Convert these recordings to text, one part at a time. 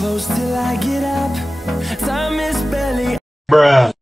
close till I get up. Time is barely. Bruh.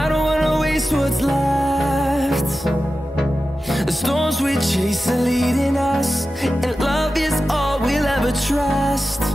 I don't wanna waste what's left. The storms we chase are leading us, and love is all we'll ever trust.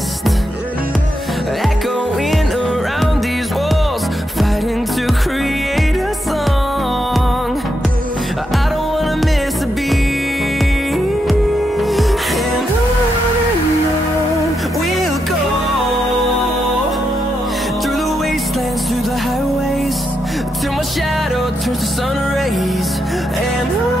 the sun rays and I